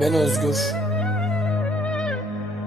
Ben Özgür.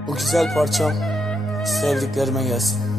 Bu güzel parçam sevdiklerime gelsin.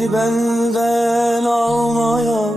Seni benden almaya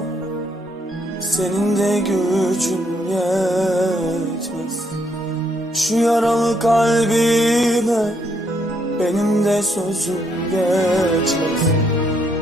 senin de gücün yetmez. Şu yaralı kalbime benim de sözüm geçmez.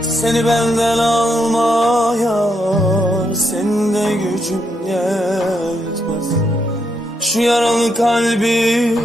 Seni benden almaya senin de gücün yetmez. Şu yaralı kalbime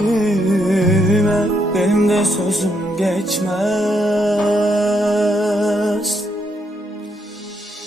benim de sözüm geçmez.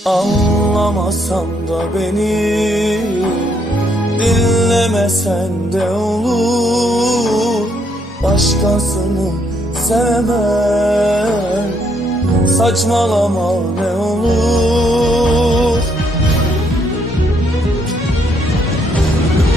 Anlamasan da beni dinlemesen de olur. Başkasını sevmem saçmalama ne olur.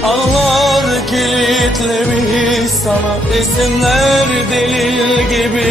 Anılar kilitlemiş sana Resimler delil gibi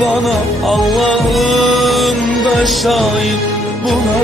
bana Allah'ım da şahit buna.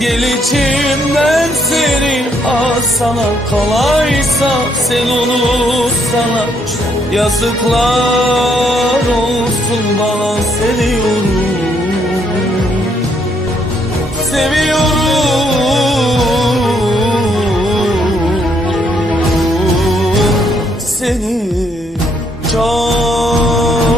Gel içimden seni al sana Kolaysa sen unut sana. Yazıklar olsun bana seviyorum Seviyorum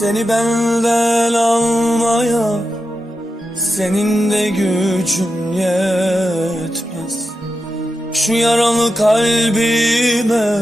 Seni benden almaya senin de gücün yetmez. Şu yaralı kalbime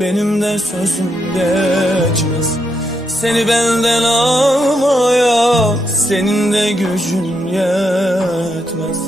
benim de sözüm geçmez. Seni benden almaya senin de gücün yetmez.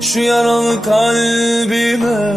Şu yaralı kalbime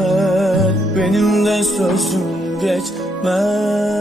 benim de sözüm geçmez.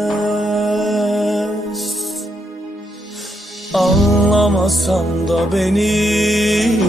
Anlamasan da beni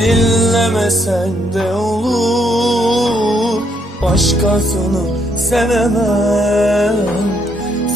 Dinlemesen de olur. Başkasını sevemem.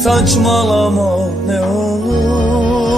Saçmalama ne olur.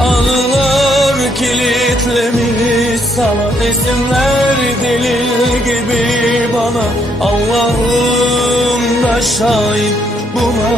Anılar kilitlemiş sana Resimler delil gibi bana Allah'ım da şahit buna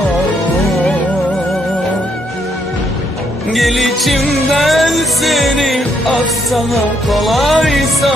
Gel içimden seni atsana Kolaysa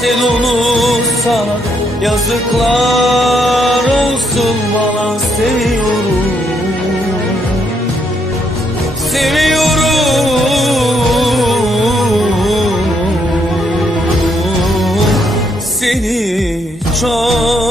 sen unutsana Yazıklar olsun bana seviyorum. Seviyorum. Seni çok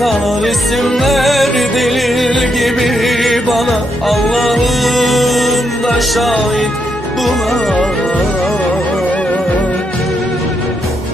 sana Resimler delil gibi bana Allah'ım da şahit buna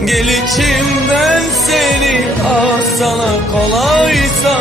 Gel içimden seni al sana kolaysa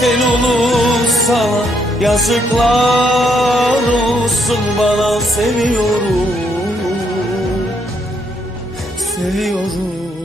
Sen unutsana yazıklar olsun bana seviyorum Seviyorum